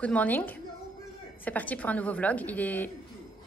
Good morning. C'est parti pour un nouveau vlog. Il est,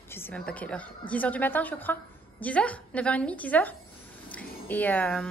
je sais même pas quelle heure, 10h du matin je crois 10h 9h30 10h Et euh,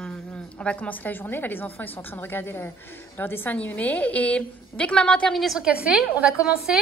on va commencer la journée. Là les enfants ils sont en train de regarder la- leur dessin animé. Et dès que maman a terminé son café, on va commencer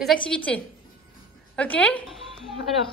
les activités. Ok? Alors,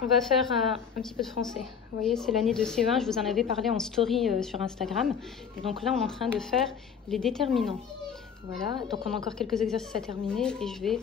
on va faire euh, un petit peu de français. Vous voyez, c'est l'année de C20. Je vous en avais parlé en story euh, sur Instagram. Et donc là, on est en train de faire les déterminants. Voilà, donc on a encore quelques exercices à terminer et je vais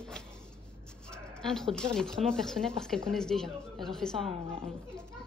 introduire les pronoms personnels parce qu'elles connaissent déjà. Elles ont fait ça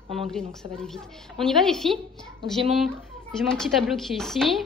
en, anglais, donc ça va aller vite. On y va les filles Donc j'ai mon, mon petit tableau qui est ici,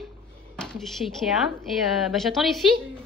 du chez Ikea. Et euh, bah, j'attends les filles.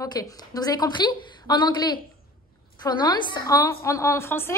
Ok, donc vous avez compris En anglais, pronounce, en, en, français,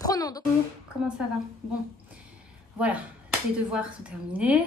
pronom. Donc, comment ça va? Bon, voilà, les devoirs sont terminés.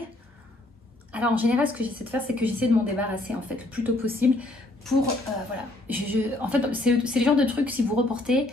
Alors en général, ce que j'essaie de faire, c'est que j'essaie de m'en débarrasser en fait le plus tôt possible pour, euh, voilà, je, en fait, c'est le genre de truc, si vous reportez,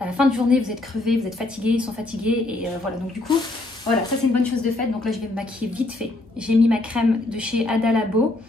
à la fin de journée, vous êtes crevé, vous êtes fatigué, ils sont fatigués, et euh, voilà, donc du coup, voilà, ça c'est une bonne chose de faite, donc là je vais me maquiller vite fait. J'ai mis ma crème de chez Adalabo,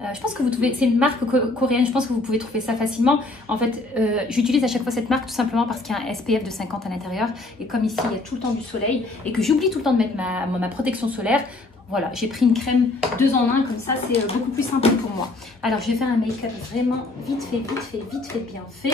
euh, je pense que vous trouvez, c'est une marque co- coréenne, je pense que vous pouvez trouver ça facilement. En fait, euh, j'utilise à chaque fois cette marque tout simplement parce qu'il y a un SPF de 50 à l'intérieur. Et comme ici, il y a tout le temps du soleil et que j'oublie tout le temps de mettre ma, protection solaire, voilà, j'ai pris une crème deux en un, comme ça c'est euh, beaucoup plus simple pour moi. Alors, je vais faire un make-up vraiment vite fait, vite fait, vite fait, bien fait.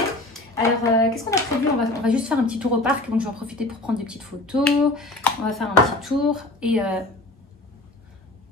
Alors, qu'est-ce qu'on a prévu? On va, on va juste faire un petit tour au parc, donc je vais en profiter pour prendre des petites photos. On va faire un petit tour et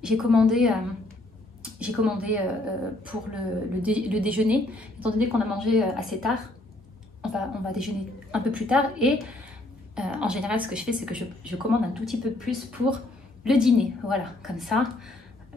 j'ai commandé... j'ai commandé euh, euh, pour le, le dé- le déjeuner, étant donné qu'on a mangé euh, assez tard, on va, déjeuner un peu plus tard et en général ce que je fais c'est que je, commande un tout petit peu plus pour le dîner, voilà, comme ça.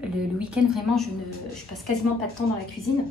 Le, week-end vraiment je ne passe quasiment pas de temps dans la cuisine.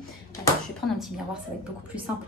Je vais prendre un petit miroir, ça va être beaucoup plus simple.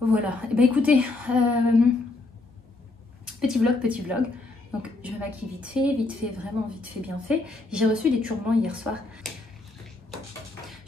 Voilà, et ben écoutez, euh, petit vlog, petit vlog. Donc je me maquille vite fait, vite fait, vraiment vite fait, bien fait. J'ai reçu des turbans hier soir.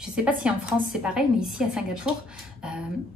Je ne sais pas si en France c'est pareil, mais ici à Singapour, euh,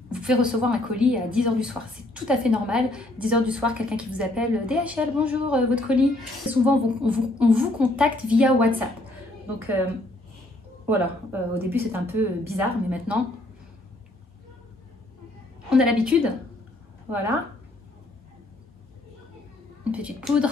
vous pouvez recevoir un colis à 10h du soir. C'est tout à fait normal. 10h du soir, quelqu'un qui vous appelle DHL, bonjour, euh, votre colis. Souvent, on vous, on on contacte via WhatsApp. Donc euh, voilà, Euh, au début c'était un peu bizarre, mais maintenant, on a l'habitude. Voilà. Une petite poudre.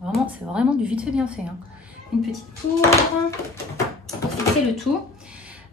Vraiment, c'est vraiment du vite fait bien fait. hein. Une petite poudre pour fixer le tout.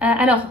Euh, alors,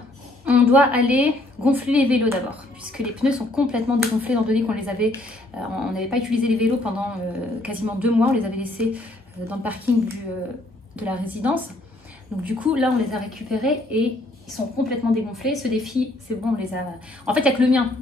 on doit aller gonfler les vélos d'abord, puisque les pneus sont complètement dégonflés, étant donné qu'on les avait, euh, on n'avait pas utilisé les vélos pendant euh, quasiment deux mois, on les avait laissés dans le parking de la résidence. Donc du coup, là, on les a récupérés et ils sont complètement dégonflés. Ce défi, c'est bon, on les a... En fait, il n'y a que le mien,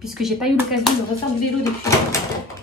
puisque j'ai pas eu l'occasion de refaire du vélo depuis.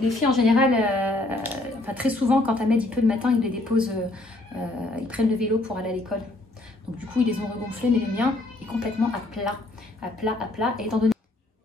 Les filles, en général, enfin très souvent, quand Ahmed il peut le matin, ils les déposent, ils prennent le vélo pour aller à l'école. Donc du coup, ils les ont regonflés, mais le mien est complètement à plat, à plat, à plat. Et étant donné...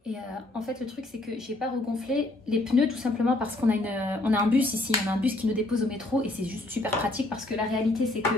Et euh, en fait, le truc, c'est que j'ai pas regonflé les pneus tout simplement parce qu'on a, une, on a un bus ici, on a un bus qui nous dépose au métro et c'est juste super pratique parce que la réalité, c'est que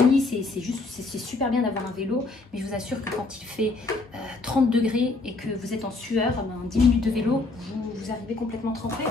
oui, c'est juste, c'est super bien d'avoir un vélo, mais je vous assure que quand il fait euh, 30 degrés et que vous êtes en sueur, ben, 10 minutes de vélo, vous, vous arrivez complètement trempé.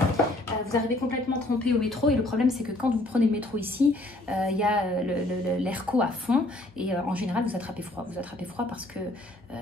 Euh, vous arrivez complètement trempé au métro et le problème, c'est que quand vous prenez le métro ici, euh, il y a euh, l'airco à fond et euh, en général, vous attrapez froid. Vous attrapez froid parce que euh,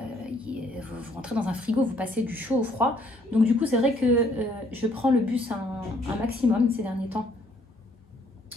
vous, rentrez dans un frigo, vous passez du chaud au froid. Donc du coup, c'est vrai que euh, je prends le bus un, maximum ces derniers temps.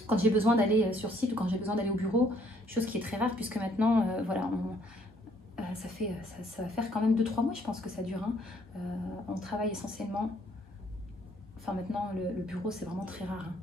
Quand j'ai besoin d'aller euh, sur site ou quand j'ai besoin d'aller au bureau, chose qui est très rare puisque maintenant, euh, voilà, euh, ça, fait, euh, ça, va faire quand même 2-3 mois, je pense que ça dure. hein. Euh, on travaille essentiellement, enfin maintenant, le, bureau, c'est vraiment très rare. hein.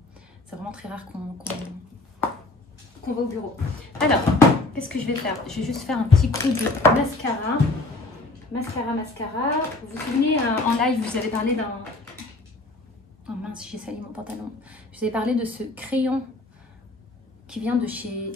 C'est vraiment très rare qu'on va au bureau. Alors, qu'est-ce que je vais faire? Je vais juste faire un petit coup de mascara. Mascara, mascara. Vous vous souvenez, euh, en live, vous avais parlé d'un... Oh mince, j'ai sali mon pantalon. Je vous avais parlé de ce crayon qui vient de chez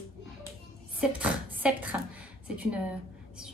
Sceptre. Sceptre. C'est une,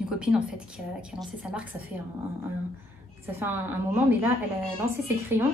une copine en fait qui a, qui a lancé sa marque. Ça fait un, ça fait un moment, mais là, elle a lancé ses crayons.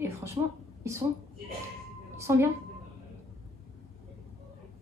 Et franchement, ils sont, ils sont bien.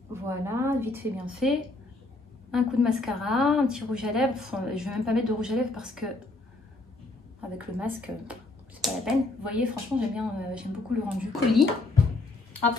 Voilà, vite fait, bien fait. Un coup de mascara, un petit rouge à lèvres. Je vais même pas mettre de rouge à lèvres parce que avec le masque, c'est pas la peine. Vous voyez, franchement, j'aime bien, euh, beaucoup le rendu. Colis. Hop.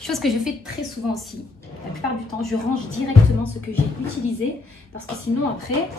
Chose que je fais très souvent aussi. La plupart du temps, je range directement ce que j'ai utilisé parce que sinon, après,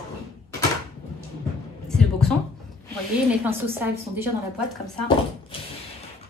c'est le boxon. Vous voyez, mes pinceaux sales sont déjà dans la boîte comme ça.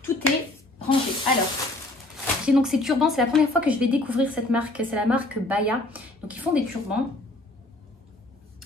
Tout est rangé. Alors, j'ai donc ces turbans. C'est la première fois que je vais découvrir cette marque. C'est la marque Baya. Donc, ils font des turbans.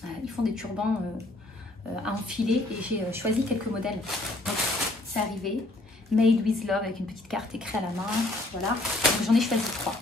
Euh, ils font des turbans euh, euh, à enfiler et j'ai choisi quelques modèles. Donc, c'est arrivé. Made with Love avec une petite carte écrite à la main. Voilà. Donc, j'en ai choisi trois.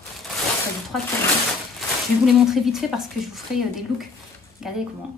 Choisi trois. Je vais vous les montrer vite fait parce que je vous ferai des looks. Regardez comment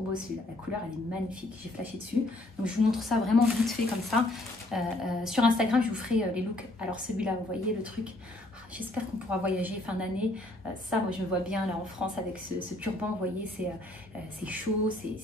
beau celui-là. La couleur, elle est magnifique. J'ai flashé dessus. Donc, je vous montre ça vraiment vite fait comme ça. Euh, euh, sur Instagram, je vous ferai euh, les looks. Alors, celui-là, vous voyez le truc. Ah, J'espère qu'on pourra voyager fin d'année. Ça, moi, je me vois bien là en France avec ce, ce turban. Vous voyez, c'est chaud. C'est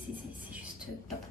juste top.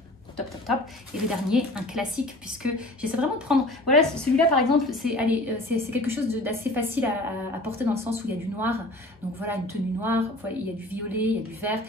Top, top. Et le dernier, un classique, puisque j'essaie vraiment de prendre. Voilà, ce- celui-là, par exemple, c'est euh, quelque chose d'assez facile à, porter dans le sens où il y a du noir. Donc voilà, une tenue noire. Il y a du violet, il y a du vert.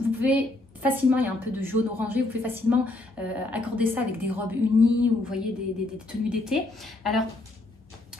Vous pouvez facilement, il y a un peu de jaune orangé, vous pouvez facilement euh, accorder ça avec des robes unies ou vous voyez des tenues d'été. Alors,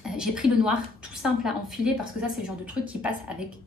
euh, j'ai pris le noir tout simple à enfiler parce que ça, c'est le genre de truc qui passe avec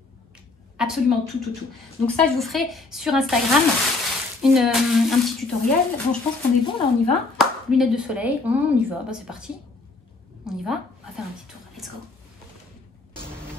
absolument tout, tout, tout. Donc ça, je vous ferai sur Instagram une, euh, un petit tutoriel. Bon, je pense qu'on est bon, là, on y va. Lunettes de soleil, on y va. Bah, c'est parti. On y va. On va faire un petit tour. Let's go.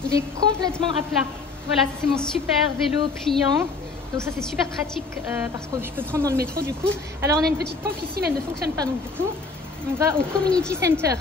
Il est complètement à plat. Voilà, c'est mon super vélo pliant. Donc ça c'est super pratique euh, parce que je peux prendre dans le métro du coup. Alors on a une petite pompe ici mais elle ne fonctionne pas donc du coup on va au community center.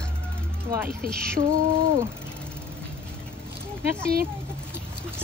Wow, il fait chaud. Merci.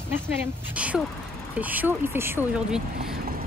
Merci madame. Chaud. Il fait chaud, il fait chaud aujourd'hui.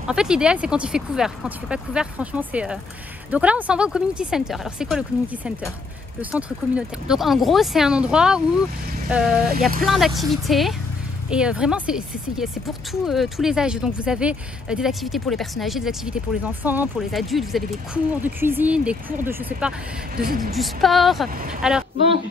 En fait l'idéal c'est quand il fait couvert. Quand il fait pas couvert franchement c'est... euh, Donc là on s'en va au community center. Alors c'est quoi le community center? Le centre communautaire. Donc en gros c'est un endroit où euh, il y a plein d'activités. Et euh, vraiment, c'est- pour tout, euh, tous les âges. Donc, vous avez des activités pour les personnes âgées, des activités pour les enfants, pour les adultes. Vous avez des cours de cuisine, des cours de, je sais pas, de, du sport. Alors, bon,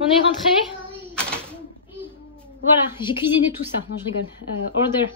on est rentré. Voilà, j'ai cuisiné tout ça. Non, je rigole. Euh, order.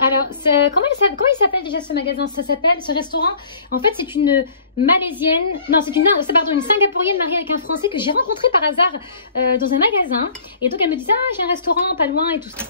Alors, comment il s'appelle- déjà ce magasin? Ça s'appelle, ce restaurant? En fait, c'est une malaisienne. Non, c'est une, pardon, une singapourienne mariée avec un français que j'ai rencontré par hasard euh, dans un magasin. Et donc, elle me disait, ah, j'ai un restaurant pas loin et tout ça.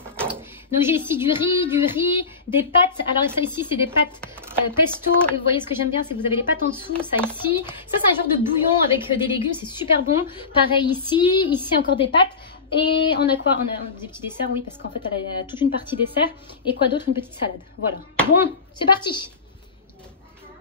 Donc, j'ai ici du riz, du riz, des pâtes. Alors, ça ici, c'est des pâtes euh, pesto. Et vous voyez, ce que j'aime bien, c'est que vous avez les pâtes en dessous, ça ici. Ça, c'est un genre de bouillon avec des légumes, c'est super bon. Pareil ici, ici encore des pâtes. Et on a quoi? On a, des petits desserts, oui, parce qu'en fait, elle a toute une partie dessert. Et quoi d'autre? Une petite salade. Voilà. Bon, c'est parti.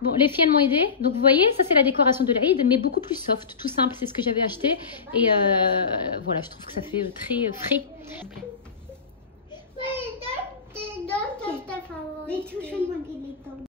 Bon, les filles, m'ont aidé. Donc, vous voyez, ça, c'est la décoration de l'Aïd, mais beaucoup plus soft. Tout simple, c'est ce que j'avais acheté. Et euh, voilà, je trouve que ça fait très frais.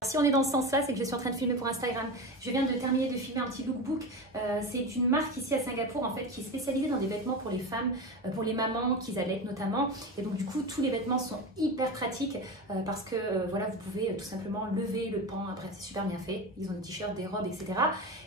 Si on est dans ce sens-là, c'est que je suis en train de filmer pour Instagram. Je viens de terminer de filmer un petit lookbook. Euh, c'est une marque ici à Singapour en fait qui est spécialisée dans des vêtements pour les femmes, euh, pour les mamans qui allaitent notamment. Et donc du coup, tous les vêtements sont hyper pratiques euh, parce que voilà, vous pouvez tout simplement lever le pan. Après, c'est super bien fait. Ils ont des t-shirts, des robes, etc.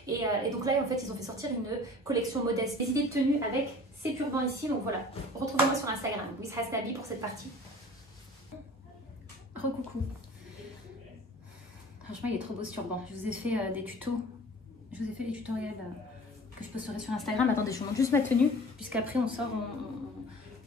Et, et donc là, en fait, ils ont fait sortir une collection modeste, des idées de tenue avec ces turbans ici. Donc voilà, retrouvez-moi sur Instagram, Wiss Hasnabi pour cette partie. Recoucou. Franchement, il est trop beau ce turban. Je vous ai fait euh, des tutos. Je vous ai fait des tutoriels euh, que je posterai sur Instagram. Attendez, je vous montre juste ma tenue, puisqu'après on sort,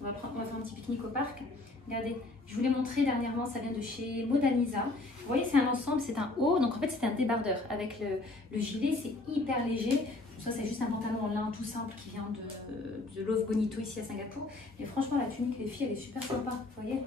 on, va faire un petit pique-nique au parc. Regardez, je vous l'ai montré dernièrement, ça vient de chez Modaniza. Vous voyez, c'est un ensemble, c'est un haut. Donc en fait, c'est un débardeur. Avec le, le gilet, c'est hyper léger. Ça, c'est juste un pantalon en lin tout simple qui vient de, de Love Bonito ici à Singapour. Et franchement, la tunique, les filles, elle est super sympa. Vous voyez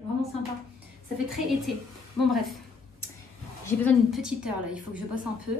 Vraiment sympa. Ça fait très été. Bon, bref. J'ai besoin d'une petite heure là, il faut que je bosse un peu.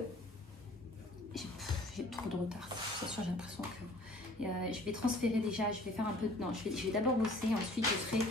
J'ai trop de retard, c'est sûr, j'ai l'impression que. euh, je vais transférer déjà, je vais faire un peu. Non, je vais, d'abord bosser, ensuite je ferai.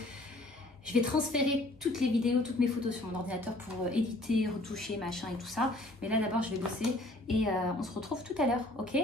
Je vais transférer toutes les vidéos, toutes mes photos sur mon ordinateur pour euh, éditer, retoucher, machin et tout ça. Mais là d'abord je vais bosser et euh, on se retrouve tout à l'heure, ok?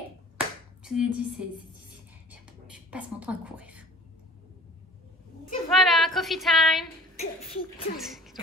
Je vous ai dit, c'est. je passe mon temps à courir. Voilà, coffee time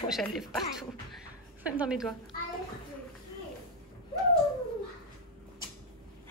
J'enlève partout, même dans mes doigts.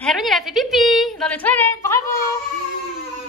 Haroun, il a fait pipi dans les toilettes. Bravo.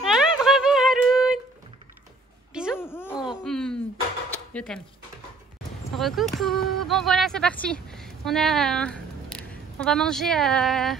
Ah, bravo, Haroun. Bisous. Oh, hmm, je t'aime. Recoucou. Bon, voilà, c'est parti. On a, euh, On va manger euh,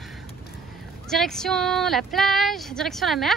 direction la plage, direction la mer.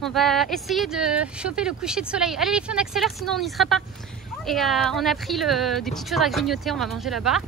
On va essayer de choper le coucher de soleil. Allez les filles, on accélère sinon on n'y sera pas. Et euh, on a pris des petites choses à grignoter, on va manger là-bas.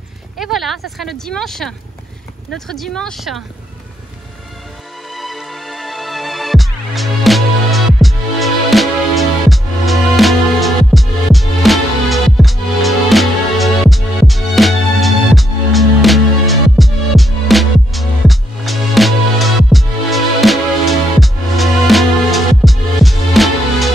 Et voilà, ça sera notre dimanche. Notre dimanche